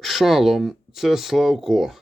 Шалом, це Славко.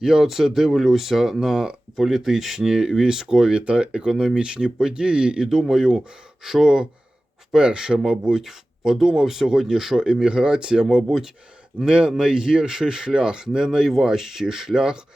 Я оце дивлюся на політичні, військові та економічні події і думаю, що вперше, мабуть, подумав сьогодні, що еміграція, мабуть, не найгірший шлях, не найважчий шлях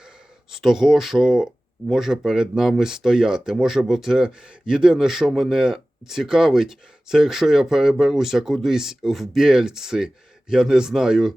з того, що може перед нами стояти. Може, бо це єдине, що мене цікавить, це якщо я переберуся кудись в Бєльці, я не знаю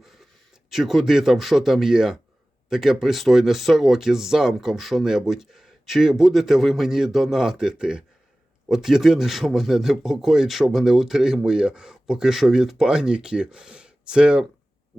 чи куди там, що там є, таке пристойне сороки з замком що-небудь, чи будете ви мені донатити? От єдине, що мене непокоїть, що мене утримує поки що від паніки, це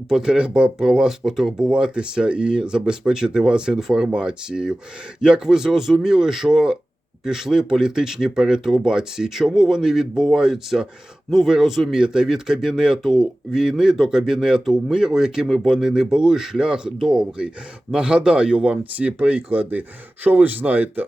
потреба про вас потурбуватися і забезпечити вас інформацією. Як ви зрозуміли, що пішли політичні перетрубації. Чому вони відбуваються? Ну, ви розумієте, від кабінету війни до кабінету миру, якими б вони не були, шлях довгий. Нагадаю вам ці приклади. Що ви ж знаєте?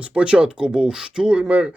Спочатку був штурмер,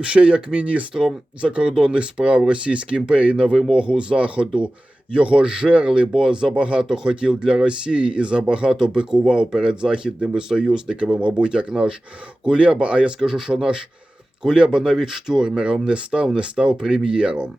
ще як міністром закордонних справ Російської імперії на вимогу Заходу. Його жерли, бо забагато хотів для Росії і забагато бикував перед західними союзниками, мабуть, як наш Кулеба. А я скажу, що наш Кулеба навіть штурмером не став, не став прем'єром.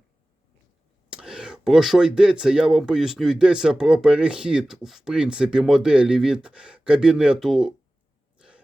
Про що йдеться? Я вам поясню, йдеться про перехід, в принципі, моделі від кабінету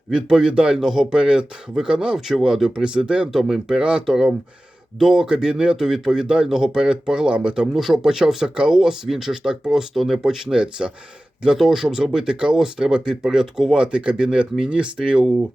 відповідального перед виконавчою владою, президентом, імператором до кабінету відповідального перед парламентом. Ну, щоб почався хаос, він же ж так просто не почнеться. Для того, щоб зробити хаос, треба підпорядкувати кабінет міністрів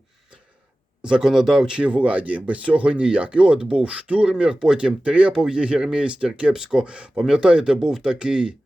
законодавчій владі. Без цього ніяк. І от був штурмер, потім Трепов єгермейстер, кепсько. Пам'ятаєте, був такий,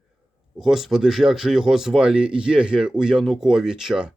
господи ж, як же його звали Єгер у Януковича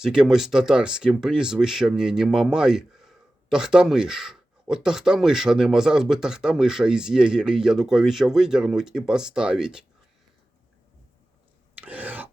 з якимось татарським прізвищем, ні, ні Мамай, Тахтамиш. От Тахтамиша нема. Зараз би Тахтамиша із Єгері Януковича видернуть і поставить.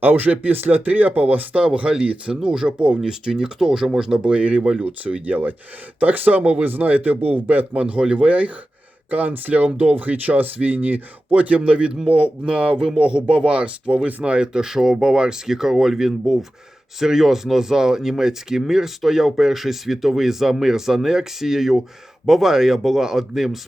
А вже після Трепова став Галіцин. Ну, вже повністю ніхто, вже можна було і революцію робити. Так само, ви знаєте, був Бетман Гольвейх, канцлером довгий час війні. Потім на, відмо... на вимогу баварства, ви знаєте, що баварський король він був серйозно за німецький мир, стояв Перший світовий за мир з анексією. Баварія була одним з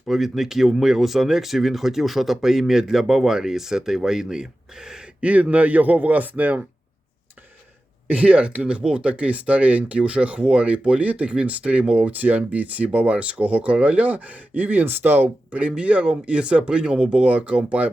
провідників миру з анексією. Він хотів щось поім'я для Баварії з цієї війни. І на його, власне, Гертлінг був такий старенький, вже хворий політик. Він стримував ці амбіції баварського короля, і він став прем'єром. І це при ньому була компа...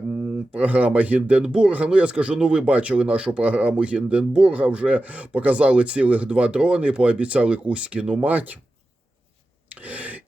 програма Гінденбурга. Ну, я скажу, ну ви бачили нашу програму Гінденбурга, вже показали цілих два дрони, пообіцяли Кузькіну мать.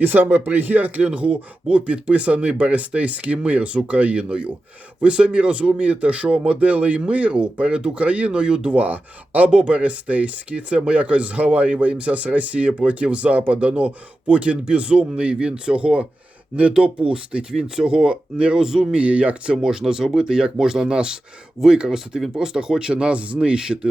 І саме при Гертлінгу був підписаний Берестейський мир з Україною. Ви самі розумієте, що моделей миру перед Україною два. Або Берестейський, це ми якось зговарюємося з Росією проти Запада, Ну Путін безумний, він цього не допустить, він цього не розуміє, як це можна зробити, як можна нас використати. Він просто хоче нас знищити.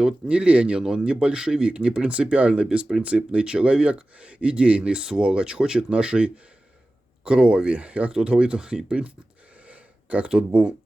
От не Ленін, он не большевик, не принципіально безпринципний чоловік, ідейний сволоч, хоче нашої крові. Як тут говорить, як тут був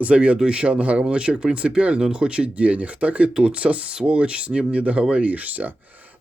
заведующий ангаром, ну, человек принципиально, он хочет денег. Так и тут, вся сволочь, з ним не договоришся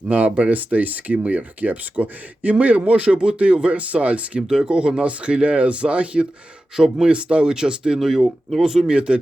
на Берестейський мир кепсько. І мир може бути версальським, до якого нас схиляє Захід, щоб ми стали частиною, розумієте,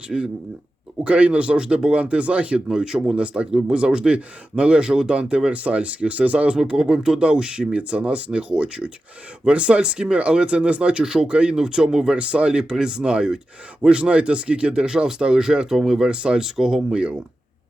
Україна ж завжди була антизахідною. Чому нас так? Ми завжди належали до антиверсальських. Це зараз ми пробуємо туди ущеміться, нас не хочуть. Версальський мир, але це не значить, що Україну в цьому Версалі признають. Ви ж знаєте, скільки держав стали жертвами Версальського миру.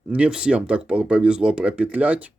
Не всім так повезло пропетлять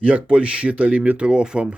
як Польщі та Лімітрофам.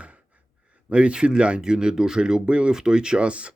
Навіть Фінляндію не дуже любили в той час.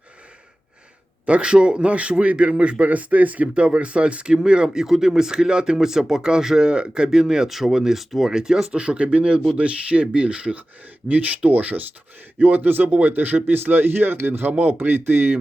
Так що наш вибір між Берестейським та Версальським миром і куди ми схилятимося, покаже кабінет, що вони створять. Ясно, що кабінет буде ще більших нічтожеств. І от не забувайте, що після Гертлінга мав прийти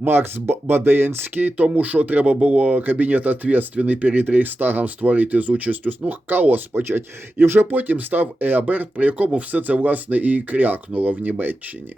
Макс Баденський, тому що треба було кабінет відповідальний перед Рейхстагом створити з участю ну, хаос почати. І вже потім став Еберт, при якому все це власне і крякнуло в Німеччині.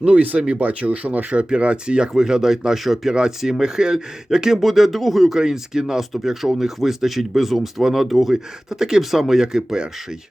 Ну і самі бачили, що наші операції, як виглядають наші операції Мехель, яким буде другий український наступ, якщо в них вистачить безумства на другий, та таким самим, як і перший.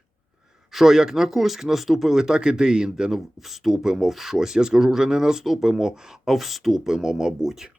Що як на Курськ наступили, так і де-інде ну, вступимо в щось. Я скажу, вже не наступимо, а вступимо, мабуть.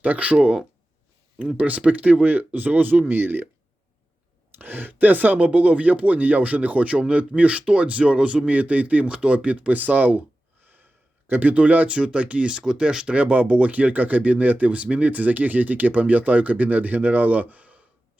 Так що перспективи зрозумілі. Те саме було в Японії, я вже не хочу. Між Тодзьо, розумієте, і тим, хто підписав капітуляцію токійську, теж треба було кілька кабінетів змінити, з яких я тільки пам'ятаю кабінет генерала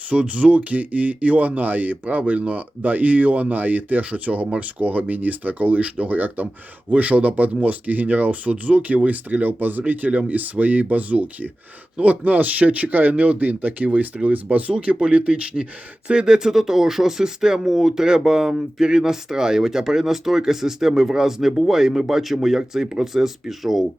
Судзукі і Іонаї. Правильно, да, і Іонаї, теж оцього морського міністра колишнього, як там вийшов на подмостки генерал Судзукі, вистріляв по зрителям із своєї базуки. Ну, от нас ще чекає не один такий вистріл із базуки політичні. Це йдеться до того, що систему треба перенастраювати, а перенастройка системи враз не буває, і ми бачимо, як цей процес пішов.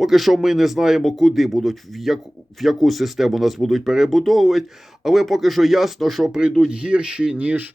Поки що ми не знаємо, куди будуть, в яку, в яку систему нас будуть перебудовувати, але поки що ясно, що прийдуть гірші, ніж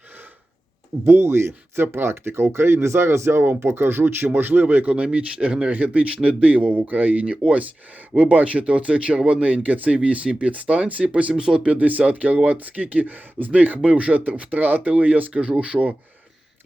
були. Це практика України. Зараз я вам покажу, чи можливе економічне енергетичне диво в Україні. Ось ви бачите, оце червоненьке, це 8 підстанцій по 750 кВт. Скільки з них ми вже втратили? Я скажу, що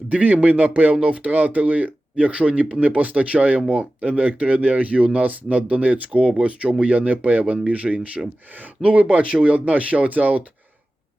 дві ми напевно втратили. Якщо не постачаємо електроенергію нас на Донецьку область, чому я не певен, між іншим. Ну, ви бачили, одна ще оця от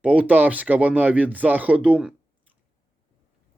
Полтавська, вона від заходу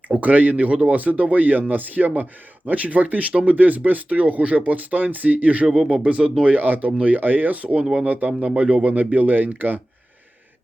України годувалася довоєнна схема. Значить, фактично, ми десь без трьох уже подстанцій і живемо без одної атомної АЕС. Он вона там намальована біленька.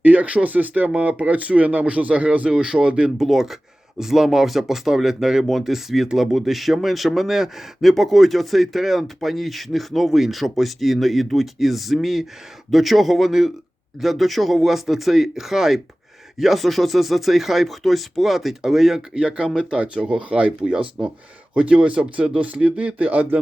І якщо система працює, нам вже загрозили, що один блок зламався, поставлять на ремонт і світла буде ще менше. Мене непокоїть оцей тренд панічних новин, що постійно йдуть із ЗМІ. До чого вони для до чого власне цей хайп? Ясно, що це за цей хайп хтось платить, але як, яка мета цього хайпу? Ясно, хотілося б це дослідити. А для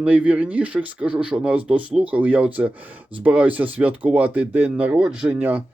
найвірніших скажу, що нас дослухали. Я оце збираюся святкувати день народження.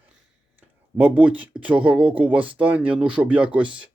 Мабуть, цього року востаннє, ну щоб якось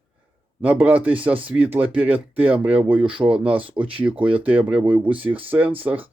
набратися світла перед темрявою, що нас очікує темрявою в усіх сенсах.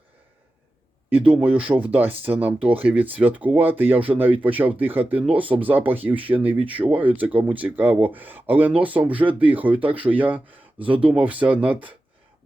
І думаю, що вдасться нам трохи відсвяткувати. Я вже навіть почав дихати носом, запахів ще не відчуваю, це кому цікаво, але носом вже дихаю, так що я задумався над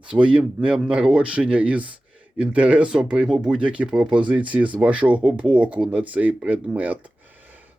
своїм днем народження і з інтересом прийму будь-які пропозиції з вашого боку на цей предмет.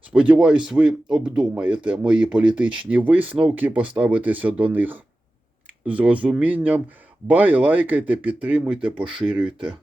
Сподіваюсь, ви обдумаєте мої політичні висновки, поставитеся до них з розумінням. Бай, лайкайте, підтримуйте, поширюйте.